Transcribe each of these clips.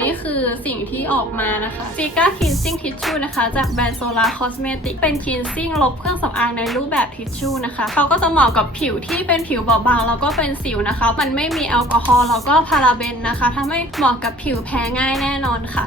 นี่คือสิ่งที่ออกมานะคะ f i g a Cleansing Tissue นะคะ จากแบรนด์โซลาคอสเมติกเป็น cleansing ลบเครื่องสำอางในรูปแบบทิชชู่นะคะเขาก็จะเหมาะกับผิวที่เป็นผิวเบาบางแล้วก็เป็นสิวนะคะ มันไม่มีแอลกอฮอล์แล้วก็พาราเบนนะคะทำให้เหมาะกับผิวแพ้ง่ายแน่นอนค่ะ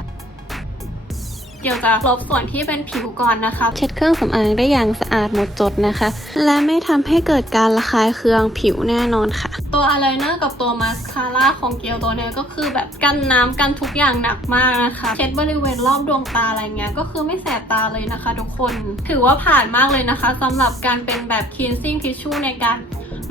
เดี๋ยวจะลบส่วนที่เป็นผิวก่อนนะคะ เช็ดเครื่องสำอางได้อย่างสะอาดหมดจดนะคะ และไม่ทำให้เกิดการระคายเคืองผิวแน่นอนค่ะ ตัวอายไลเนอร์กับตัวมาสคาร่าของเกียวตัวเนี้ยก็คือแบบกันน้ำกันทุกอย่างหนักมากนะคะ เช็ดบริเวณรอบดวงตาอะไรเงี้ยก็คือไม่แสบตาเลยนะคะ ทุกคน ถือว่าผ่านมากเลยนะคะสำหรับการเป็นแบบ cleansing tissue ในการ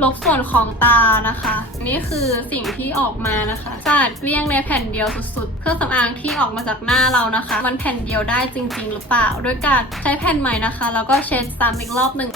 ลบส่วนของตานะคะ นี่คือสิ่งที่ออกมานะคะสะอาดเกลี้ยงในแผ่นเดียวสุดๆ เครื่องสำอางที่ออกมาจากหน้าเรานะคะ มันแผ่นเดียวได้จริง ๆ หรือเปล่าโดยการใช้แผ่นใหม่นะคะ แล้วก็เช็ดซ้ำอีกรอบหนึ่ง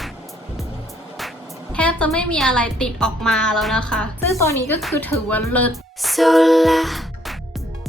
แทบจะไม่มีอะไรติดออกมาแล้วนะคะ ซึ่งตัวนี้ก็คือถือว่าเลิศ